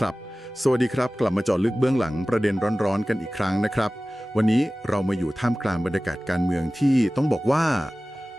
ครับ สวัสดีครับ กลับมาเจาะลึกเบื้องหลังประเด็นร้อนๆกันอีกครั้งนะครับ วันนี้เรามาอยู่ท่ามกลางบรรยากาศการเมืองที่ต้องบอกว่า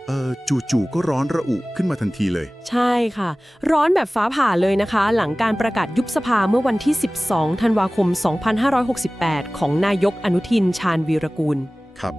เออจู่ๆก็ร้อนระอุขึ้นมาทันทีเลย ใช่ค่ะ ร้อนแบบฟ้าผ่าเลยนะคะ หลังการประกาศยุบสภาเมื่อวันที่ 12 ธันวาคม 2568 ของนายกอนุทินชาญวีรกูล ครับ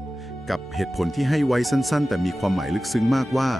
กับเหตุผลที่ให้ไว้สั้น ๆ แต่มีความหมายลึกซึ้งมากว่า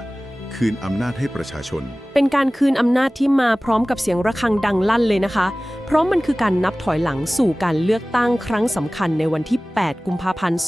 คืนอำนาจให้ประชาชน เป็นการคืนอำนาจที่มาพร้อมกับเสียงระฆังดังลั่นเลยนะคะ เพราะมันคือการนับถอยหลังสู่การเลือกตั้งครั้งสำคัญในวันที่ 8 กุมภาพันธ์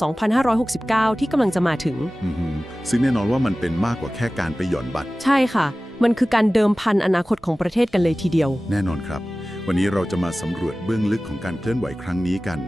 2569 ที่กำลังจะมาถึง อือหือซึ่งแน่นอนว่ามันเป็นมากกว่าแค่การไปหย่อนบัตร ใช่ค่ะ มันคือการเดิมพันอนาคตของประเทศกันเลยทีเดียว แน่นอนครับ วันนี้เราจะมาสำรวจเบื้องลึกของการเคลื่อนไหวครั้งนี้กัน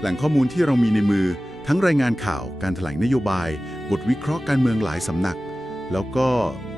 แหล่งข้อมูลที่เรามีในมือ ทั้งรายงานข่าว การแถลงนโยบาย บทวิเคราะห์การเมืองหลายสำนัก แล้วก็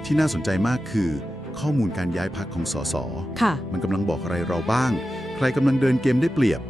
ที่น่าสนใจมากคือ ข้อมูลการย้ายพักของสสค่ะ มันกำลังบอกอะไรเราบ้าง ใครกำลังเดินเกมได้เปรียบ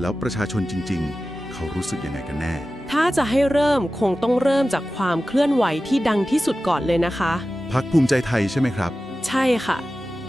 แล้วประชาชนจริง ๆ เขารู้สึกยังไงกันแน่ ถ้าจะให้เริ่มคงต้องเริ่มจากความเคลื่อนไหวที่ดังที่สุดก่อนเลยนะคะ พักภูมิใจไทยใช่ไหมครับ ใช่ค่ะ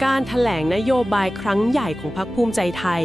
การถแถลงนโยบายครั้งใหญ่ของพรรคภูมิใจไทย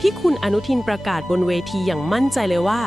ที่คุณอนุทินประกาศบนเวทีอย่างมั่นใจเลยว่า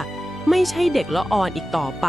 ไม่ใช่เด็กละอ่อนอีกต่อไป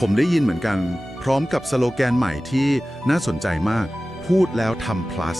ผมได้ยินเหมือนกัน พร้อมกับสโลแกนใหม่ที่น่าสนใจมาก พูดแล้วทำ plus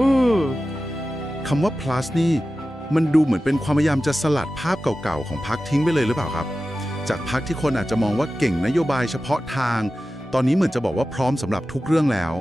อืมคำว่า plus นี่ มันดูเหมือนเป็นความพยายามจะสลัดภาพเก่าๆ ของพักทิ้งไปเลยหรือเปล่าครับ จากพักที่คนอาจจะมองว่าเก่งนโยบายเฉพาะทาง ตอนนี้เหมือนจะบอกว่าพร้อมสำหรับทุกเรื่องแล้ว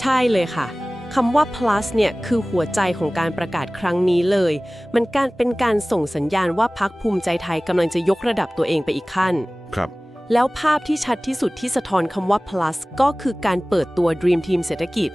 ใช่เลยค่ะคำว่า plus เนี่ยคือหัวใจของการประกาศครั้งนี้เลย มันการเป็นการส่งสัญญาณว่าพักภูมิใจไทยกำลังจะยกระดับตัวเองไปอีกขั้น ครับ แล้วภาพที่ชัดที่สุดที่สะท้อนคำว่า plus ก็คือการเปิดตัว Dream Team เศรษฐกิจ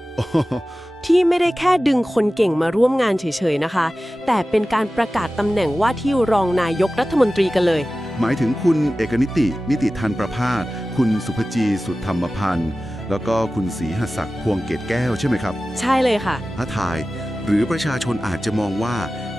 ที่ไม่ได้แค่ดึงคนเก่งมาร่วมงานเฉยๆนะคะ แต่เป็นการประกาศตำแหน่งว่าที่รองนายกรัฐมนตรีกันเลย หมายถึงคุณเอกนิติ นิติทันประพาสคุณสุภจีสุดธรรมพันธ์ แล้วก็คุณศรีหศักดิ์พวงเกตแก้วใช่ไหมครับใช่เลยค่ะ ท้าทาย หรือประชาชนอาจจะมองว่า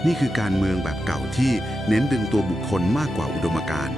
นี่คือการเมืองแบบเก่าที่เน้นดึงตัวบุคคลมากกว่าอุดมการณ์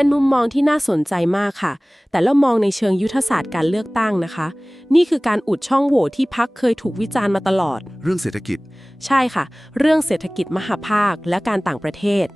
เป็นมุมมองที่น่าสนใจมากค่ะ แต่แล้วมองในเชิงยุทธศาสตร์การเลือกตั้งนะคะ นี่คือการอุดช่องโหว่ที่พักเคยถูกวิจารณ์มาตลอด เรื่องเศรษฐกิจ ใช่ค่ะ เรื่องเศรษฐกิจมหาภาคและการต่างประเทศ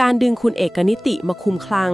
การดึงคุณเอกนิติมาคุมคลัง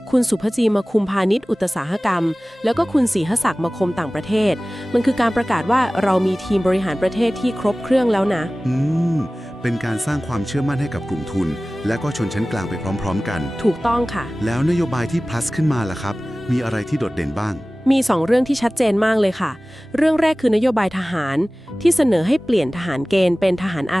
คุณสุภจีมาคุมพาณิชย์อุตสาหกรรม แล้วก็คุณศรีหศักดิ์มาคุมต่างประเทศ มันคือการประกาศว่าเรามีทีมบริหารประเทศที่ครบเครื่องแล้วนะ อืม เป็นการสร้างความเชื่อมั่นให้กับกลุ่มทุน และก็ชนชั้นกลางไปพร้อม ๆ กัน ถูกต้องค่ะ แล้วนโยบายที่ plus ขึ้นมาล่ะครับ มีอะไรที่โดดเด่นบ้าง มีสองเรื่องที่ชัดเจนมากเลยค่ะ เรื่องแรกคือนโยบายทหารที่เสนอให้เปลี่ยนทหารเกณฑ์เป็นทหารอา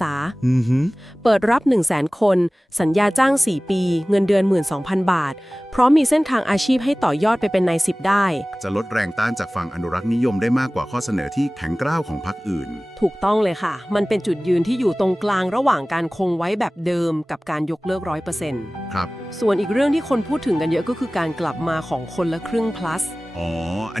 สาอือหือเปิดรับ 1 0 0 0 0แคน สัญญาจ้าง 4 ปี เงินเดือน 12,000 บาทพร้อมมีเส้นทางอาชีพให้ต่อยอดไปเป็นนายสิบได้ จะลดแรงต้านจากฝั่งอนุรักษ์นิยมได้มากกว่าข้อเสนอที่แข็งกร้าวของพรรคอื่น ถูกต้องเลยค่ะ มันเป็นจุดยืนที่อยู่ตรงกลางระหว่างการคงไว้แบบเดิม กับการยกเลิกร้อยเปอร์เซ็นต์ครับ ส่วนอีกเรื่องที่คนพูดถึงกันเยอะก็คือการกลับมาของคนละครึ่ง plus อ๋อ อัน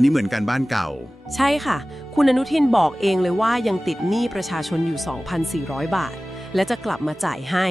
นี้เหมือนกันบ้านเก่า ใช่ค่ะ คุณอนุทินบอกเองเลยว่ายังติดหนี้ประชาชนอยู่ 2,400 บาท และจะกลับมาจ่ายให้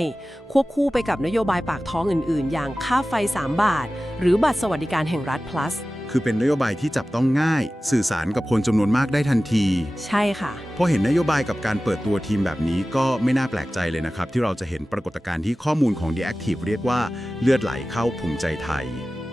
ควบคู่ไปกับนโยบายปากท้องอื่น ๆ อย่างค่าไฟ 3 บาท หรือบัตรสวัสดิการแห่งรัฐ plus คือเป็นนโยบายที่จับต้องง่าย สื่อสารกับคนจำนวนมากได้ทันที ใช่ค่ะ พอเห็นนโยบายกับการเปิดตัวทีมแบบนี้ก็ไม่น่าแปลกใจเลยนะครับ ที่เราจะเห็นปรากฏการณ์ที่ข้อมูลของ The Active เรียกว่าเลือดไหลเข้าภูมิใจไทย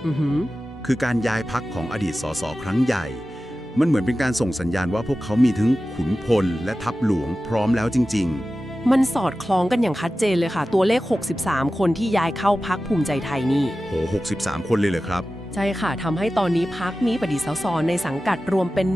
อือหือ คือการย้ายพักของอดีตสสครั้งใหญ่ มันเหมือนเป็นการส่งสัญญาณว่าพวกเขามีทั้งขุนพลและทัพหลวงพร้อมแล้วจริงมันสอดคล้องกันอย่างชัดเจนเลยค่ะ ตัวเลข 63 คนที่ย้ายเข้าพักภูมิใจไทยนี่ๆโห63 คนเลยเหรอครับ ใช่ค่ะทำให้ตอนนี้พักมีปฏิสสในสังกัดรวมเป็น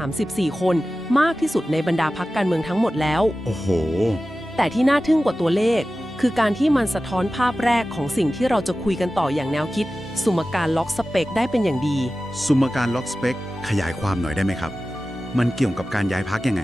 134 คน มากที่สุดในบรรดาพักการเมืองทั้งหมดแล้ว โอ้โห แต่ที่น่าทึ่งกว่าตัวเลข คือการที่มันสะท้อนภาพแรกของสิ่งที่เราจะคุยกันต่ออย่างแนวคิดสมการล็อกสเปคได้เป็นอย่างดีสมการล็อกสเปคขยายความหน่อยได้ไหมครับ มันเกี่ยวกับการย้ายพักยังไง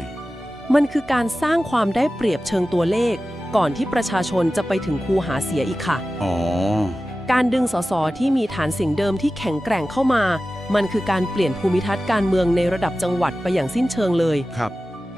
มันคือการสร้างความได้เปรียบเชิงตัวเลข ก่อนที่ประชาชนจะไปถึงคูหาเสียอีกค่ะ อ๋อ การดึงสสที่มีฐานเสียงเดิมที่แข็งแกร่งเข้ามา มันคือการเปลี่ยนภูมิทัศน์การเมืองในระดับจังหวัดไปอย่างสิ้นเชิงเลย ครับ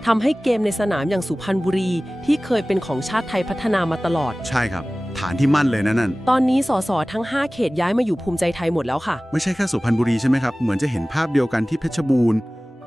ทำให้เกมในสนามอย่างสุพรรณบุรี ที่เคยเป็นของชาติไทยพัฒนามาตลอด ใช่ครับ ฐานที่มั่นเลยนะนั่น ตอนนี้สสทั้ง 5 เขตย้ายมาอยู่ภูมิใจไทยหมดแล้วค่ะ ไม่ใช่แค่สุพรรณบุรีใช่ไหมครับ เหมือนจะเห็นภาพเดียวกันที่เพชรบูรณ์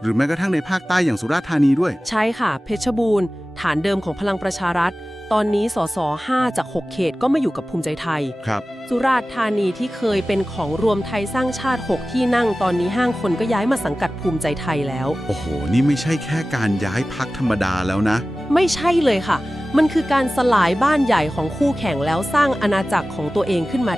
หรือแม้กระทั่งในภาคใต้อย่างสุราษฎร์ธานีด้วย ใช่ค่ะ เพชรบูรณ์ ฐานเดิมของพลังประชารัฐ ตอนนี้สส5จาก 6 เขตก็มาอยู่กับภูมิใจไทย ครับ สุราษฎร์ธานีที่เคยเป็นของรวมไทยสร้างชาติ 6 ที่นั่งตอนนี้ห้างคนก็ย้ายมาสังกัดภูมิใจไทยแล้ว โอ้โห นี่ไม่ใช่แค่การย้ายพักธรรมดาแล้วนะ ไม่ใช่เลยค่ะมันคือการสลายบ้านใหญ่ของคู่แข่งแล้วสร้างอาณาจักรของตัวเองขึ้นมา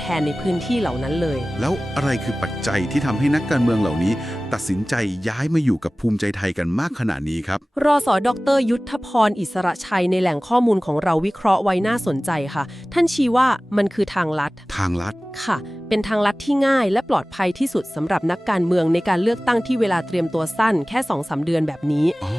แทนในพื้นที่เหล่านั้นเลย แล้วอะไรคือปัจจัยที่ทำให้นักการเมืองเหล่านี้ ตัดสินใจย้ายมาอยู่กับภูมิใจไทยกันมากขนาดนี้ครับ รอสอดรยุทธพร อิสระชัยในแหล่งข้อมูลของเราวิเคราะห์ไว้น่าสนใจค่ะ ท่านชี้ว่ามันคือทางลัด ทางลัด ค่ะ เป็นทางลัดที่ง่ายและปลอดภัยที่สุดสำหรับนักการเมืองในการเลือกตั้งที่เวลาเตรียมตัวสั้นแค่2อสเดือนแบบนี้อ๋อ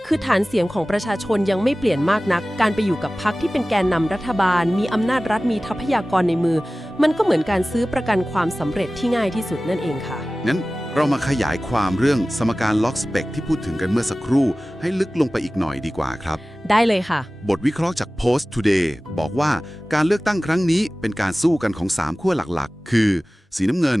คือฐานเสียงของประชาชนยังไม่เปลี่ยนมากนัก การไปอยู่กับพรรคที่เป็นแกนนำรัฐบาล มีอำนาจรัฐมีทรัพยากรในมือ มันก็เหมือนการซื้อประกันความสำเร็จที่ง่ายที่สุดนั่นเองค่ะงั้น เรามาขยายความเรื่องสมการล็อกสเปกที่พูดถึงกันเมื่อสักครู่ ให้ลึกลงไปอีกหน่อยดีกว่าครับ ได้เลยค่ะ บทวิเคราะห์จาก Post Today บอกว่าการเลือกตั้งครั้งนี้เป็นการสู้กันของ 3 ขั้วหลักๆ คือ สีน้ำเงิน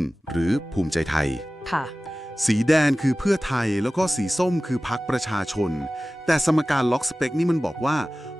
หรือภูมิใจไทย ค่ะ สีแดงคือเพื่อไทยแล้วก็สีส้มคือพักประชาชน แต่สมการล็อกสเปกนี่มันบอกว่า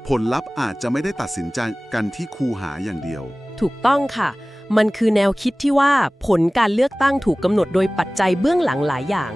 ผลลัพธ์อาจจะไม่ได้ตัดสินใจกันที่คูหาอย่างเดียว ถูกต้องค่ะ มันคือแนวคิดที่ว่าผลการเลือกตั้งถูกกำหนดโดยปัจจัยเบื้องหลังหลายอย่าง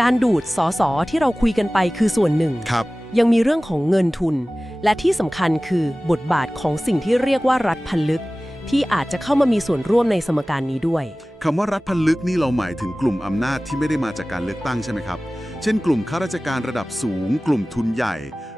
การดูดสอสอที่เราคุยกันไปคือส่วนหนึ่ง ครับ ยังมีเรื่องของเงินทุน และที่สำคัญคือบทบาทของสิ่งที่เรียกว่ารัฐพันลึก ที่อาจจะเข้ามามีส่วนร่วมในสมการนี้ด้วย คำว่ารัฐพันลึกนี่เราหมายถึงกลุ่มอำนาจที่ไม่ได้มาจากการเลือกตั้งใช่ไหมครับ เช่นกลุ่มข้าราชการระดับสูง กลุ่มทุนใหญ่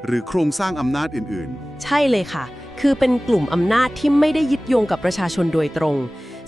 หรือโครงสร้างอำนาจอื่นใช่เลยค่ะ คือเป็นกลุ่มอำนาจที่ไม่ได้ยึดโยงกับประชาชนโดยตรง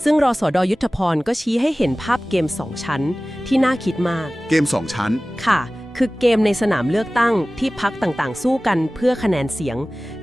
ซึ่งรอสอดอยุทธพรก็ชี้ให้เห็นภาพเกมสองชั้น ที่น่าคิดมากๆเกม 2 ชั้น ค่ะ คือเกมในสนามเลือกตั้งที่พักต่างๆ สู้กันเพื่อคะแนนเสียง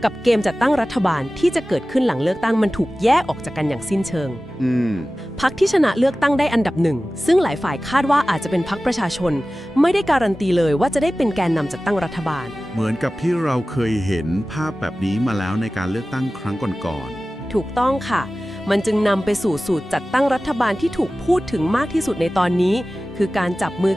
กับเกมจัดตั้งรัฐบาลที่จะเกิดขึ้นหลังเลือกตั้งมันถูกแยกออกจากกันอย่างสิ้นเชิงอืมพักที่ชนะเลือกตั้งได้อันดับหนึ่ง ซึ่งหลายฝ่ายคาดว่าอาจจะเป็นพักประชาชน ไม่ได้การันตีเลยว่าจะได้เป็นแกนนำจัดตั้งรัฐบาล เหมือนกับที่เราเคยเห็นภาพแบบนี้มาแล้วในการเลือกตั้งครั้งก่อนถูกต้องค่ะ มันจึงนำไปสู่สูตรจัดตั้งรัฐบาลที่ถูกพูดถึงมากที่สุดในตอนนี้ คือการจับมือ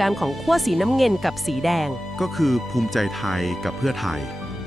กันของขั้วสีน้ำเงินกับสีแดงๆก็คือภูมิใจไทยกับเพื่อไทย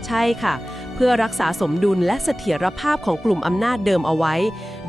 ใช่ค่ะ เพื่อรักษาสมดุลและเสถียรภาพของกลุ่มอำนาจเดิมเอาไว้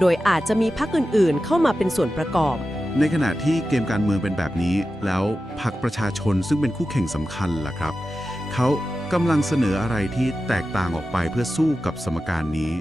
โดยอาจจะมีพรรคอื่นๆ เข้ามาเป็นส่วนประกอบ ในขณะที่เกมการเมืองเป็นแบบนี้ แล้วพรรคประชาชนซึ่งเป็นคู่แข่งสำคัญล่ะครับเขากำลังเสนออะไรที่แตกต่างออกไปเพื่อสู้กับสมการนี้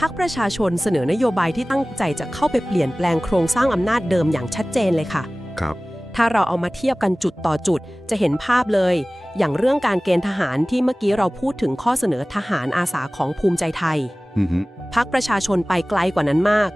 พักประชาชนเสนอนโยบายที่ตั้งใจจะเข้าไปเปลี่ยนแปลงโครงสร้างอำนาจเดิมอย่างชัดเจนเลยค่ะ ครับ ถ้าเราเอามาเทียบกันจุดต่อจุดจะเห็นภาพเลย อย่างเรื่องการเกณฑ์ทหารที่เมื่อกี้เราพูดถึงข้อเสนอทหารอาสาของภูมิใจไทยอือฮึพักประชาชนไปไกลกว่านั้นมาก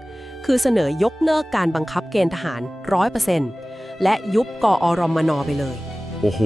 คือเสนอยกเลิกการบังคับเกณฑ์ทหาร 100%และยุบกอรมนไปเลย โอ้โห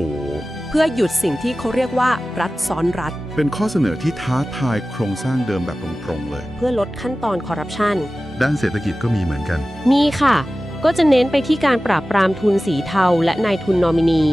เพื่อหยุดสิ่งที่เขาเรียกว่ารัฐซ้อนรัฐ เป็นข้อเสนอที่ท้าทายโครงสร้างเดิมแบบตรงๆเลย เพื่อลดขั้นตอนคอร์รัปชัน ด้านเศรษฐกิจก็มีเหมือนกัน มีค่ะ ก็จะเน้นไปที่การปราบปรามทุนสีเทา และนายทุนนอมินี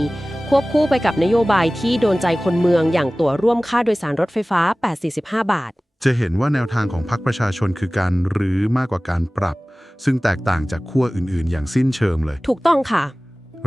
ควบคู่ไปกับนโยบายที่โดนใจคนเมืองอย่างตั๋วร่วมค่าโดยสารรถไฟฟ้า 845 บาท จะเห็นว่าแนวทางของพรรคประชาชนคือการรื้อมากกว่าการปรับ ซึ่งแตกต่างจากขั้วอื่น ๆ อย่างสิ้นเชิงเลย ถูกต้องค่ะ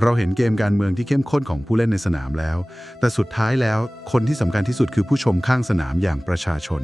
เราเห็นเกมการเมืองที่เข้มข้นของผู้เล่นในสนามแล้ว แต่สุดท้ายแล้วคนที่สำคัญที่สุดคือผู้ชมข้างสนามอย่างประชาชน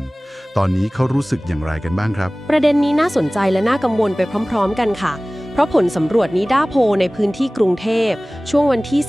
ตอนนี้เขารู้สึกอย่างไรกันบ้างครับ ประเด็นนี้น่าสนใจและน่ากังวลไปพร้อม ๆ กันค่ะ เพราะผลสำรวจนิด้าโพลในพื้นที่กรุงเทพ ช่วงวันที่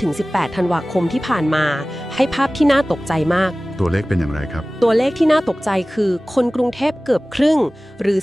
15-18 ธันวาคมที่ผ่านมา ให้ภาพที่น่าตกใจมาก ตัวเลขเป็นอย่างไรครับ ตัวเลขที่น่าตกใจคือ คนกรุงเทพเกือบครึ่ง หรือ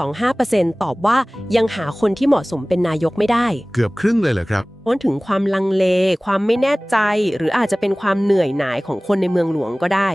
47.25%ตอบว่ายังหาคนที่เหมาะสมเป็นนายกไม่ได้ เกือบครึ่งเลยเหรอครับ พ้นถึงความลังเล ความไม่แน่ใจ หรืออาจจะเป็นความเหนื่อยหน่ายของคนในเมืองหลวงก็ได้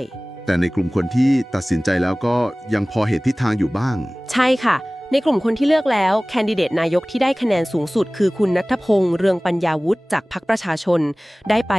แต่ในกลุ่มคนที่ตัดสินใจแล้วก็ยังพอเหตุทิศทางอยู่บ้าง ใช่ค่ะ ในกลุ่มคนที่เลือกแล้ว แคนดิเดตนายกที่ได้คะแนนสูงสุด คือคุณนัทพงษ์เรืองปัญญาวุฒิจากพรรคประชาชนได้ไป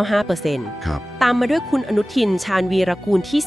16.95%ครับตามมาด้วยคุณอนุทินชาญวีรกูลที่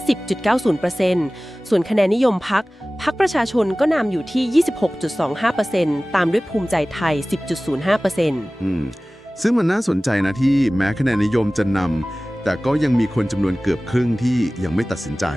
10.90%ส่วนคะแนนนิยมพักพักประชาชนก็นำอยู่ที่ 26.25%ตามด้วยภูมิใจไทย 10.05%อืมซึ่งมันน่าสนใจนะที่แม้คะแนนนิยมจะนำแต่ก็ยังมีคนจำนวนเกือบครึ่งที่ยังไม่ตัดสินใจ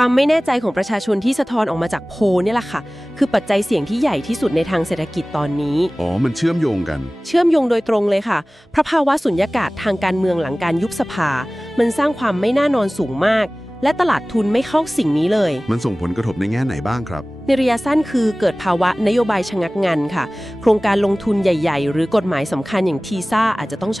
ความไม่แน่ใจของประชาชนที่สะท้อนออกมาจากโพลเนี่ยแหละค่ะ คือปัจจัยเสี่ยงที่ใหญ่ที่สุดในทางเศรษฐกิจตอนนี้ อ๋อ มันเชื่อมโยงกัน เชื่อมโยงโดยตรงเลยค่ะเพราะภาวะสุญญากาศทางการเมืองหลังการยุบสภา มันสร้างความไม่น่านอนสูงมาก และตลาดทุนไม่เข้าสิ่งนี้เลย มันส่งผลกระทบในแง่ไหนบ้างครับ ในระยะสั้นคือเกิดภาวะนโยบายชะงักงันค่ะ โครงการลงทุนใหญ่ ๆ หรือกฎหมายสำคัญอย่างทีซ่าอาจจะต้องช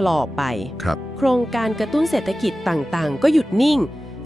ะลอออกไป ครับ โครงการกระตุ้นเศรษฐกิจต่างๆ ก็หยุดนิ่ง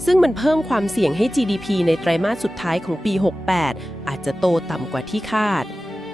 ซึ่งมันเพิ่มความเสี่ยงให้ GDP ในไตรมาสสุดท้ายของปี 68 อาจจะโตต่ำกว่าที่คาด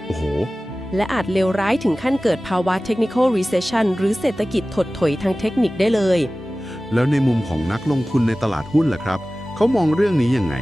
โอ้โห และอาจเลวร้ายถึงขั้นเกิดภาวะ technical recession หรือเศรษฐกิจถดถอยทางเทคนิคได้เลย แล้วในมุมของนักลงทุนในตลาดหุ้นล่ะครับ เขามองเรื่องนี้ยังไง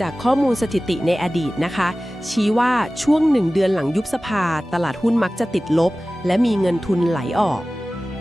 จากข้อมูลสถิติในอดีตนะคะ ชี้ว่าช่วงหนึ่งเดือนหลังยุบสภา ตลาดหุ้นมักจะติดลบ และมีเงินทุนไหลออก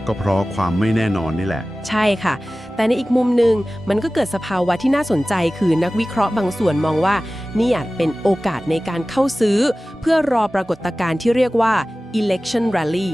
ก็เพราะความไม่แน่นอนนี่แหละ ใช่ค่ะ แต่ในอีกมุมหนึ่งมันก็เกิดสภาวะที่น่าสนใจคือนักวิเคราะห์บางส่วนมองว่า นี่อาจเป็นโอกาสในการเข้าซื้อ เพื่อรอปรากฏการณ์ที่เรียกว่า election rally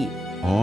อ๋อ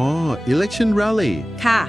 election rally ค่ะ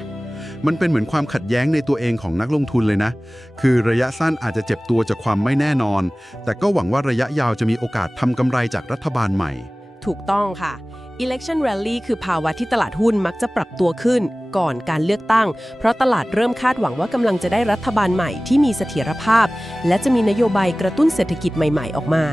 มันเป็นเหมือนความขัดแย้งในตัวเองของนักลงทุนเลยนะ คือระยะสั้นอาจจะเจ็บตัวจากความไม่แน่นอน แต่ก็หวังว่าระยะยาวจะมีโอกาสทำกำไรจากรัฐบาลใหม่ ถูกต้องค่ะ election rally คือภาวะที่ตลาดหุ้นมักจะปรับตัวขึ้น ก่อนการเลือกตั้ง เพราะตลาดเริ่มคาดหวังว่ากำลังจะได้รัฐบาลใหม่ที่มีเสถียรภาพ และจะมีนโยบายกระตุ้นเศรษฐกิจใหม่ๆ ออกมา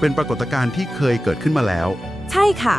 เป็นปรากฏการณ์ที่เคยเกิดขึ้นมาแล้ว ใช่ค่ะ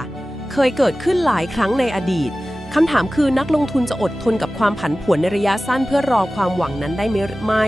เคยเกิดขึ้นหลายครั้งในอดีตคำถามคือนักลงทุนจะอดทนกับความผันผวนในระยะสั้นเพื่อรอความหวังนั้นได้ไหมหรือไม่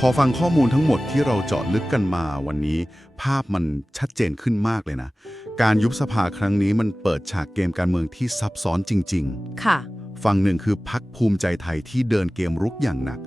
พอฟังข้อมูลทั้งหมดที่เราเจาะลึกกันมาวันนี้ ภาพมันชัดเจนขึ้นมากเลยนะ การยุบสภาครั้งนี้มันเปิดฉากเกมการเมืองที่ซับซ้อนจริงค่ะๆฝั่งหนึ่งคือพักภูมิใจไทยที่เดินเกมรุกอย่างหนัก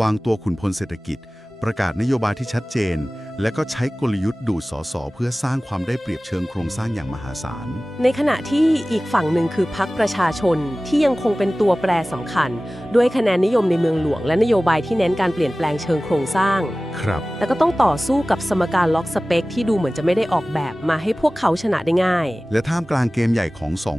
วางตัวขุนพลเศรษฐกิจ ประกาศนโยบายที่ชัดเจน และก็ใช้กลยุทธ์ดูดสอสอเพื่อสร้างความได้เปรียบเชิงโครงสร้างอย่างมหาศาล ในขณะที่อีกฝั่งหนึ่งคือพักประชาชนที่ยังคงเป็นตัวแปรสำคัญ ด้วยคะแนนนิยมในเมืองหลวง และนโยบายที่เน้นการเปลี่ยนแปลงเชิงโครงสร้าง ครับ แต่ก็ต้องต่อสู้กับสมการล็อกสเปคที่ดูเหมือนจะไม่ได้ออกแบบมาให้พวกเขาชนะได้ง่าย และท่ามกลางเกมใหญ่ของสอง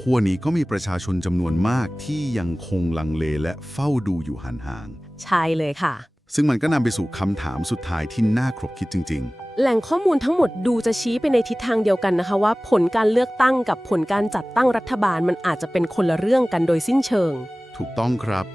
ขั้วนี้ก็มีประชาชนจำนวนมากที่ยังคงลังเลและเฝ้าดูอยู่ห่างใช่เลยค่ะๆ ซึ่งมันก็นำไปสู่คำถามสุดท้ายที่น่าครบคิดจริงแหล่งข้อมูลทั้งหมดดูจะชี้ไปในทิศทางเดียวกันนะคะว่า ผลการเลือกตั้งกับผลการจัดตั้งรัฐบาลมันอาจจะเป็นคนละเรื่องกันโดยสิ้นเชิงๆถูกต้องครับ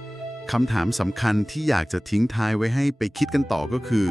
คำถามสำคัญที่อยากจะทิ้งท้ายไว้ให้ไปคิดกันต่อก็คือ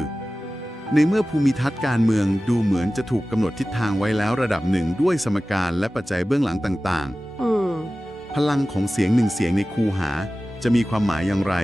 ในเมื่อภูมิทัศน์การเมืองดูเหมือนจะถูกกำหนดทิศทางไว้แล้วระดับหนึ่งด้วยสมการและปัจจัยเบื้องหลังต่างอืม ๆ พลังของเสียงหนึ่งเสียงในคูหา จะมีความหมายอย่างไร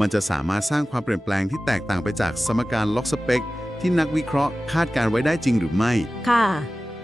มันจะสามารถสร้างความเปลี่ยนแปลงที่แตกต่างไปจากสมการล็อกสเปกที่นักวิเคราะห์คาดการไว้ได้จริงหรือไม่ ค่ะ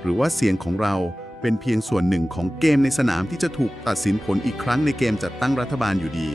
หรือว่าเสียงของเราเป็นเพียงส่วนหนึ่งของเกมในสนามที่จะถูกตัดสินผลอีกครั้งในเกมจัดตั้งรัฐบาลอยู่ดี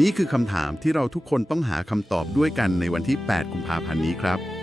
นี่คือคำถามที่เราทุกคนต้องหาคำตอบด้วยกันในวันที่ 8 กุมภาพันธ์นี้ครับ